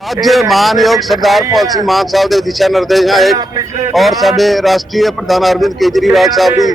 ਅੱਜ ਮਾਨਯੋਗ ਸਰਦਾਰ ਭਗਤ ਸਿੰਘ ਮਾਨ ਸਾਹਿਬ ਦੇ ਦਿਸ਼ਾ ਨਿਰਦੇਸ਼ਾਂ ਹੇਠ ਔਰ ਸਾਡੇ ਰਾਸ਼ਟਰੀ ਪ੍ਰਧਾਨ ਅਰਵਿੰਦ ਕੇਜਰੀਵਾਲ ਸਾਹਿਬ ਦੀ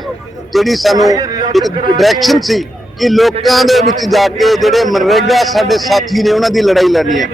ਜਿਹੜੀ ਸਾਨੂੰ ਇੱਕ ਡਾਇਰੈਕਸ਼ਨ ਸੀ ਕਿ ਲੋਕਾਂ ਦੇ ਵਿੱਚ ਜਾ ਕੇ ਜਿਹੜੇ ਮਨਰੇਗਾ ਸਾਡੇ ਸਾਥੀ ਨੇ ਉਹਨਾਂ ਦੀ ਲੜਾਈ ਲੜਨੀ ਹੈ।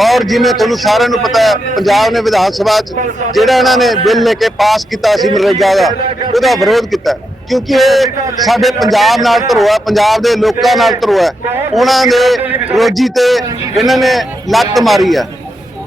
ਔਰ ਜਿਵੇਂ ਤੁਹਾਨੂੰ ਸਾਰਿਆਂ ਨੂੰ ਪਤਾ ਹੈ, ਪੰਜਾਬ ਨੇ ਵਿਧਾਨ ਸਭਾ 'ਚ ਜਿਹੜਾ ਇਹਨਾਂ ਨੇ ਬਿੱਲ ਲੈ ਕੇ ਪਾਸ ਕੀਤਾ ਸੀ ਮਨਰੇਗਾ ਦਾ, ਉਹਦਾ ਵਿਰੋਧ ਕੀਤਾ ਕਿਉਂਕਿ ਇਹ ਸਾਡੇ ਪੰਜਾਬ ਨਾਲ ਧਰੋਆ, ਪੰਜਾਬ ਦੇ ਲੋਕਾਂ ਨਾਲ ਧਰੋਆ। ਉਹਨਾਂ ਦੇ ਰੋਜੀ ਤੇ ਇਹਨਾਂ ਨੇ ਲੱਤ ਮਾਰੀ ਹੈ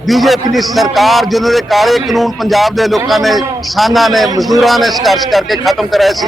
ਬੀਜੇਪੀ ਦੀ ਸਰਕਾਰ ਜਿਹਨਾਂ ਦੇ ਕਾਲੇ ਕਾਨੂੰਨ ਪੰਜਾਬ ਦੇ ਲੋਕਾਂ ਨੇ, ਕਿਸਾਨਾਂ ਨੇ, ਮਜ਼ਦੂਰਾਂ ਨੇ ਸੰਘਰਸ਼ ਕਰਕੇ ਖਤਮ ਕਰਾਏ ਸੀ,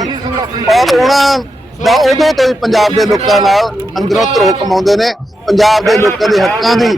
ਔਰ ਉਹਨਾਂ ਦਾ ਉਦੋਂ ਤੋਂ ਹੀ ਪੰਜਾਬ ਦੇ ਲੋਕਾਂ ਨਾਲ ਅੰਦਰੋਂ ਧਰੋ ਕਮਾਉਂਦੇ ਨੇ। ਪੰਜਾਬ ਦੇ ਲੋਕਾਂ ਦੇ ਹੱਕਾਂ ਦੀ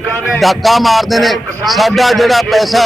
ਡਾਕਾ ਮਾਰਦੇ ਨੇ। ਸਾਡਾ ਜਿਹੜਾ ਪੈਸਾ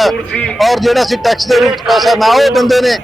ਔਰ ਜਿਹੜਾ ਅਸੀਂ ਟੈਕਸ ਦੇ ਰੂਪ ਪੈਸਾ ਨਾ ਉਹ ਦਿੰਦੇ ਨੇ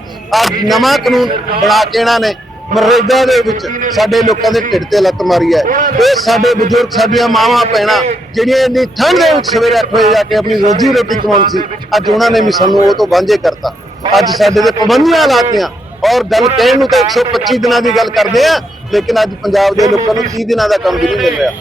ਅੱਜ ਨਵਾਂ ਕਾਨੂੰਨ ਬਣਾ ਕੇ ਇਹਨਾਂ ਨੇ ਮਰੇਗਾ ਦੇ ਵਿੱਚ ਸਾਡੇ ਲੋਕਾਂ ਦੇ ਢਿੱਡ ਤੇ ਲੱਤ ਮਾਰੀ ਹੈ। ਇਹ ਸਾਡੇ ਬਜ਼ੁਰਗ, ਸਾਡੀਆਂ ਮਾਵਾਂ, ਭੈਣਾਂ ਜਿਹੜੀਆਂ ਇੰਨੀ ਠੰਡ ਦੇ ਵਿੱਚ ਸਵੇਰੇ 8 ਵਜੇ ਜਾ ਕੇ ਆਪਣੀ ਰੋਜੀ ਰੋਟੀ ਕਮਾਉਣੀ ਸੀ, ਅੱਜ ਉਹਨਾਂ ਨੇ ਵੀ ਸਾਨੂੰ ਉਹ ਤੋਂ ਵਾਂਝੇ ਕਰਤਾ। ਅੱਜ ਸਾਡੇ ਦੇ ਪਾਬੰਦੀਆਂ ਲਾਤੀਆਂ ਔਰ ਗੱਲ ਕਹਿਣ ਨੂੰ ਤਾਂ 125 ਦਿਨਾਂ ਦੀ ਗੱਲ ਕਰਦੇ ਆ ਲੇਕਿਨ ਅੱਜ ਪੰਜਾਬ ਦੇ ਲੋਕਾਂ ਨੂੰ 30 ਦਿਨਾਂ ਦਾ ਕੰਮ ਵੀ ਨਹੀਂ ਮਿਲ ਰਿਹਾ।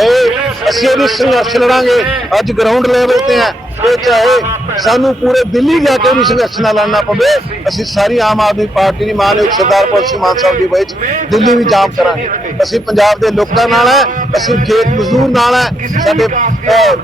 ਇਹ ਅਸੀਂ ਇਹਦੀ ਸੰਘਰਸ਼ ਲੜਾਂਗੇ। ਅੱਜ ਗਰਾਊਂਡ ਲੈਵਲ ਤੇ ਆ ਇਹ ਚਾਹੇ ਸਾਨੂੰ ਪੂਰੇ ਦਿੱਲੀ ਜਾ ਕੇ ਵੀ ਸੰਘਰਸ਼ ਨਾਲ ਲੜਨਾ ਪਵੇ, ਅਸੀਂ ਸਾਰੀ ਆਮ ਆਦਮੀ ਪਾਰਟੀ ਦੀ ਮਾਨਯੋਗ ਸਰਦਾਰ ਭਗਤ ਸਿੰਘ ਮਾਨ ਸਾਹਿਬ ਦੀ ਵਿੱਚ ਦਿੱਲੀ ਵੀ ਜਾਮ ਕਰਾਂਗੇ। ਅਸੀਂ ਪੰਜਾਬ ਦੇ ਲੋਕਾਂ ਨਾਲ ਹੈ, ਅਸੀਂ ਖੇਤ ਮਜ਼ਦੂਰ ਨਾਲ ਹੈ, ਸਾਡੇ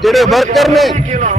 ਜਿਹੜੇ ਵਰਕਰ ਨੇ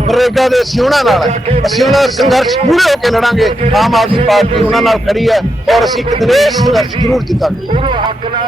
ਨਰੇਗਾ ਦੇ ਅਸੀਂ ਉਹਨਾਂ ਨਾਲ ਹੈ। ਅਸੀਂ ਉਹਨਾਂ ਦਾ ਸੰਘਰਸ਼ ਪੂਰੇ ਹੋ ਕੇ ਲੜਾਂਗੇ। ਆਮ ਆਦਮੀ ਪਾਰਟੀ ਉਹਨਾਂ ਨਾਲ ਖੜੀ ਹੈ ਔਰ ਅਸੀਂ ਇੱਕ ਦਿਨ ਸੰਘਰਸ਼ ਜ਼ਰੂਰ ਜਿੱਤਾਂਗੇ।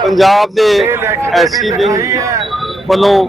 ਪੰਜਾਬ ਦੇ ਐਸੀ ਵਿੰਗ ਵੱਲੋਂ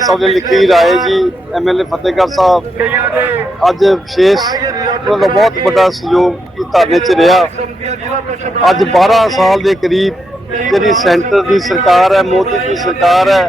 ਸਾਡੇ ਲਿਖੀ ਰਾਏ ਜੀ ਐਮਐਲਏ ਫਤਿਹਗੜ੍ਹ ਸਾਹਿਬ ਅੱਜ ਵਿਸ਼ੇਸ਼ ਉਹਨਾਂ ਦਾ ਬਹੁਤ ਵੱਡਾ ਸਹਿਯੋਗ ਇਸ ਧਰਨੇ 'ਚ ਰਿਹਾ। ਅੱਜ 12 ਸਾਲ ਦੇ ਕਰੀਬ ਜਿਹੜੀ ਸੈਂਟਰ ਦੀ ਸਰਕਾਰ ਹੈ ਮੋਦੀ ਦੀ ਸਰਕਾਰ ਹੈ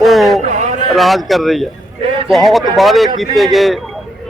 ਉਹ ਰਾਜ ਕਰ ਰਹੀ ਹੈ। ਬਹੁਤ ਵਾਅਦੇ ਕੀਤੇ ਗਏ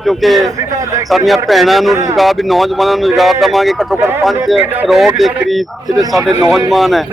ਕਿਉਂਕਿ ਸਾਡੀਆਂ ਭੈਣਾਂ ਨੂੰ ਰੁਜ਼ਗਾਰ ਵੀ ਨੌਜਵਾਨਾਂ ਨੂੰ ਰੁਜ਼ਗਾਰ ਦੇਵਾਂਗੇ ਘੱਟੋ ਘੱਟ 5 ਕਰੋੜ ਦੇ ਕਰੀਬ ਜਿਹੜੇ ਸਾਡੇ ਨੌਜਵਾਨ ਹੈ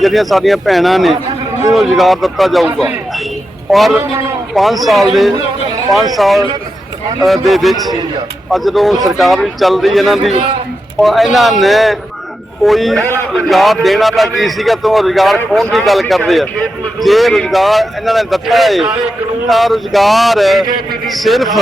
ਜਿਹੜੀਆਂ ਸਾਡੀਆਂ ਭੈਣਾਂ ਨੇ ਉਹਨਾਂ ਨੂੰ ਰੁਜ਼ਗਾਰ ਦਿੱਤਾ ਜਾਊਗਾ। ਔਰ 5 ਸਾਲ ਦੇ 5 ਸਾਲ ਦੇ ਵਿੱਚ ਅੱਜ ਜਦੋਂ ਸਰਕਾਰ ਵੀ ਚੱਲ ਰਹੀ ਇਹਨਾਂ ਦੀ। ਔਰ ਇਹਨਾਂ ਨੇ ਕੋਈ ਰੁਜ਼ਗਾਰ ਦੇਣਾ ਤਾਂ ਕੀ ਸੀਗਾ ਤੋਂ ਰੁਜ਼ਗਾਰ ਖੋਣ ਦੀ ਗੱਲ ਕਰਦੇ ਆ। ਜੇ ਰੁਜ਼ਗਾਰ ਇਹਨਾਂ ਨੇ ਦਿੱਤਾ ਹੈ ਤਾਂ ਰੁਜ਼ਗਾਰ ਸਿਰਫ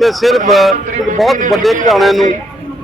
ਤੇ ਸਿਰਫ ਬਹੁਤ ਵੱਡੇ ਘਰਾਣਿਆਂ ਨੂੰ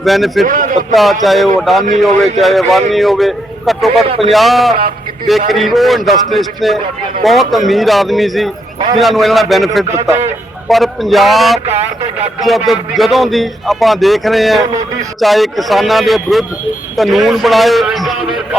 ਬੈਨੀਫਿਟ ਦਿੱਤਾ, ਚਾਹੇ ਉਹ ਅਡਾਨੀ ਹੋਵੇ, ਚਾਹੇ ਅਬਾਨੀ ਹੋਵੇ। ਘੱਟੋ ਘੱਟ 50 ਦੇ ਕਰੀਬ ਉਹ ਇੰਡਸਟਰੀਸਟ ਨੇ, ਬਹੁਤ ਅਮੀਰ ਆਦਮੀ ਸੀ, ਜਿਨ੍ਹਾਂ ਨੂੰ ਇਹਨਾਂ ਨੇ ਬੈਨੀਫਿਟ ਦਿੱਤਾ। ਪਰ ਪੰਜਾਬ ਜਦ ਜਦੋਂ ਦੀ ਆਪਾਂ ਦੇਖ ਰਹੇ ਹਾਂ, ਚਾਹੇ ਕਿਸਾਨਾਂ ਦੇ ਵਿਰੁੱਧ ਕਾਨੂੰਨ ਬਣਾਏ,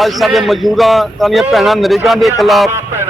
ਅੱਜ ਸਾਡੇ ਮਜ਼ਦੂਰਾਂ ਸਾਡੀਆਂ ਭੈਣਾਂ ਨਰੇਗਾ ਦੇ ਖਿਲਾਫ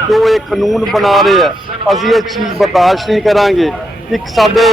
ਜੋ ਇਹ ਕਾਨੂੰਨ ਬਣਾ ਰਹੇ ਆ, ਅਸੀਂ ਇਹ ਚੀਜ਼ ਬਰਦਾਸ਼ਤ ਨਹੀਂ ਕਰਾਂਗੇ। ਇੱਕ ਸਾਡੇ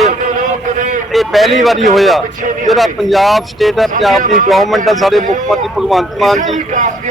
ਇਹ ਪਹਿਲੀ ਵਾਰੀ ਹੋਇਆ। ਜਿਹੜਾ ਪੰਜਾਬ ਸਟੇਟ ਹੈ, ਪੰਜਾਬ ਦੀ ਗਵਰਨਮੈਂਟ ਹੈ, ਸਾਡੇ ਮੁੱਖ ਮੰਤਰੀ ਭਗਵੰਤ ਮਾਨ ਜੀ,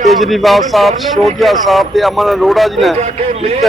ਕੇਜਰੀਵਾਲ ਸਾਹਿਬ ਸ਼ੋਜਾ ਸਾਹਿਬ ਤੇ ਅਮਨ ਅਰੋੜਾ ਜੀ ਨੇ ਇੱਕ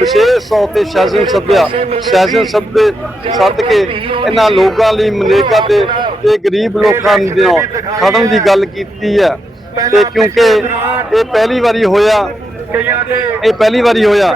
ਵਿਸ਼ੇਸ਼ ਤੌਰ ਤੇ ਸ਼ਾਸਨ ਸੱਦਿਆ ਸ਼ਾਸਨ ਸੱਦੇ ਸੱਦ ਕੇ ਇਹਨਾਂ ਲੋਕਾਂ ਲਈ ਮਨੇਕਾ ਤੇ ਤੇ ਗਰੀਬ ਲੋਕਾਂ ਨੂੰ ਖੜਨ ਦੀ ਗੱਲ ਕੀਤੀ ਹੈ। ਤੇ ਕਿਉਂਕਿ ਇਹ ਪਹਿਲੀ ਵਾਰੀ ਹੋਇਆ, ਇਹ ਪਹਿਲੀ ਵਾਰੀ ਹੋਇਆ।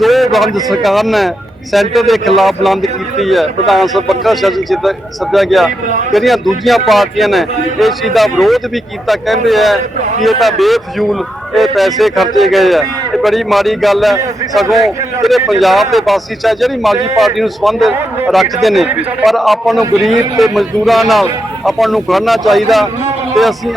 ਜੋ ਬੰਦ ਸਰਕਾਰ ਨੇ ਸੈਂਟਰ ਦੇ ਖਿਲਾਫ ਬੁਲੰਦ ਕੀਤੀ ਹੈ। ਵਿਧਾਨ ਸਭਾ ਪੱਕਾ ਸੈਸ਼ਨ ਸਿੱਧ- ਸੱਦਿਆ ਗਿਆ। ਜਿਹੜੀਆਂ ਦੂਜੀਆਂ ਪਾਰਟੀਆਂ ਨੇ, ਇਸ ਚੀਜ਼ ਦਾ ਵਿਰੋਧ ਵੀ ਕੀਤਾ। ਕਹਿੰਦੇ ਆ ਕਿ ਇਹ ਤਾਂ ਬੇਫਜ਼ੂਲ, ਇਹ ਪੈਸੇ ਖਰਚੇ ਗਏ ਆ। ਇਹ ਬੜੀ ਮਾੜੀ ਗੱਲ ਹੈ। ਸਗੋਂ ਜਿਹੜੇ ਪੰਜਾਬ ਦੇ ਵਾਸੀ ਚਾਹੇ ਜਿਹੜੀ ਮਰਜ਼ੀ ਪਾਰਟੀ ਨੂੰ ਸੰਬੰਧ ਰੱਖਦੇ ਨੇ, ਪਰ ਆਪਾਂ ਨੂੰ ਗਰੀਬ ਤੇ ਮਜ਼ਦੂਰਾਂ ਨਾਲ ਆਪਾਂ ਨੂੰ ਖੜਨਾ ਚਾਹੀਦਾ ਤੇ ਅਸੀਂ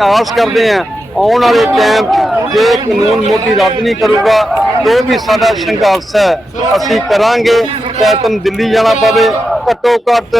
ਆਸ ਕਰਦੇ ਹਾਂ, ਆਉਣ ਵਾਲੇ ਟਾਈਮ 'ਚ ਜੇ ਕਾਨੂੰਨ ਮੋਦੀ ਰੱਦ ਨਹੀਂ ਕਰੂਗਾ, ਜੋ ਵੀ ਸਾਡਾ ਸੰਘਰਸ਼ ਹੈ, ਅਸੀਂ ਕਰਾਂਗੇ। ਚਾਹੇ ਤੁਹਾਨੂੰ ਦਿੱਲੀ ਜਾਣਾ ਪਵੇ। ਘੱਟੋ ਘੱਟ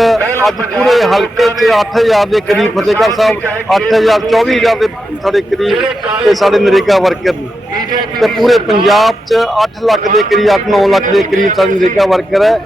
ਅੱਜ ਪੂਰੇ ਹਲਕੇ 'ਚ 8000 ਦੇ ਕਰੀਬ ਫਤਿਹਗੜ੍ਹ ਸਾਹਿਬ 8000 24000 ਦੇ ਸਾਡੇ ਕਰੀਬ ਤੇ ਸਾਡੇ ਨਰੇਗਾ ਵਰਕਰ ਨੇ। ਤੇ ਪੂਰੇ ਪੰਜਾਬ 'ਚ 8 ਲੱਖ ਦੇ ਕਰੀਬ 8-9 ਲੱਖ ਦੇ ਕਰੀਬ ਸਾਡੇ ਨਰੇਗਾ ਵਰਕਰ ਹੈ।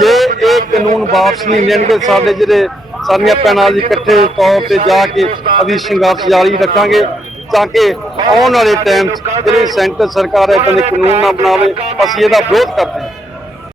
ਜੇ ਇਹ ਕਾਨੂੰਨ ਵਾਪਸ ਨਹੀਂ ਲੈਣਗੇ, ਸਾਡੇ ਜਿਹੜੇ ਸਾਰੀਆਂ ਭੈਣਾਂ ਜੀ ਇਕੱਠੇ ਤੌਰ ਤੇ ਜਾ ਕੇ ਅਸੀਂ ਸੰਘਰਸ਼ ਜਾਰੀ ਰੱਖਾਂਗੇ। ਤਾਂ ਕਿ ਆਉਣ ਵਾਲੇ ਟਾਈਮ 'ਚ ਜਿਹੜੀ ਸੈਂਟਰ ਸਰਕਾਰ ਹੈ ਇਦਾਂ ਦੇ ਕਾਨੂੰਨ ਨਾ ਬਣਾਵੇ, ਅਸੀਂ ਇਹਦਾ ਵਿਰੋਧ ਕਰਦੇ ਹਾਂ।